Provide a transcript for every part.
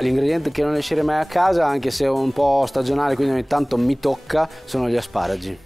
L'ingrediente che non esce mai a casa, anche se è un po' stagionale, quindi ogni tanto mi tocca, sono gli asparagi.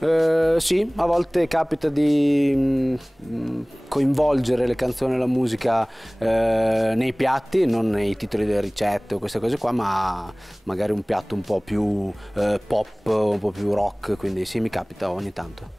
Eh, sì, a volte capita di mm, coinvolgere le canzoni e la musica eh, nei piatti, non nei titoli delle ricette o queste cose qua, ma magari un piatto un po' più eh, pop, un po' più rock, quindi sì, mi capita ogni tanto.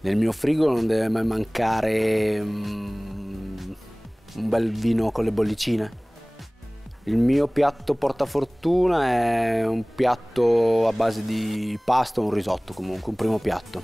Nel mio frigo non deve mai mancare mm, un bel vino con le bollicine. Il mio piatto portafortuna è un piatto a base di pasta, un risotto comunque, un primo piatto.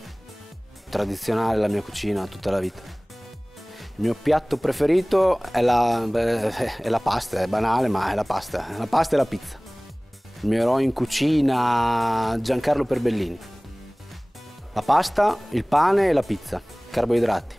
Tradizionale la mia cucina tutta la vita. Il mio piatto preferito è la, è la pasta, è banale ma è la pasta, la pasta e la pizza. Il mio eroe in cucina Giancarlo Perbellini. La pasta, il pane e la pizza, carboidrati.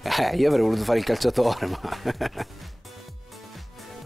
Eh, io avrei voluto fare il calciatore, ma...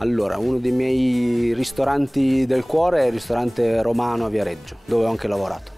Allora, uno dei miei ristoranti del cuore è il ristorante romano a Viareggio, dove ho anche lavorato.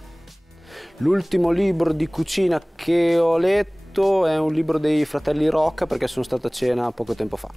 L'ultimo libro di cucina che ho letto è un libro dei fratelli Rocca perché sono stato a cena poco tempo fa.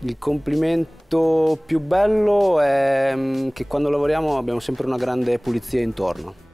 Il complimento più bello è mm, che quando lavoriamo abbiamo sempre una grande pulizia intorno.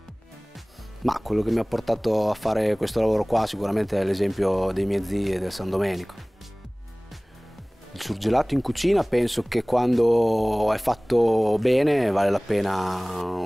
Ma quello che mi ha portato a fare questo lavoro qua sicuramente è l'esempio dei miei zii e del San Domenico. Il surgelato in cucina penso che quando è fatto bene vale la pena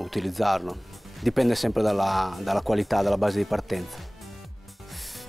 utilizzarlo. Dipende sempre dalla, dalla qualità, dalla base di partenza.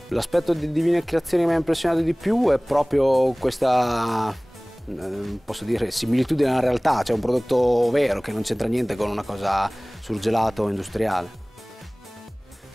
L'aspetto di Divine Creazioni che mi ha impressionato di più è proprio questa, eh, posso dire, similitudine alla realtà, cioè un prodotto vero che non c'entra niente con una cosa surgelata o industriale.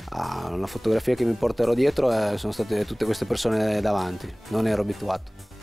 Ah, una fotografia che mi porterò dietro sono state tutte queste persone davanti, non ero abituato.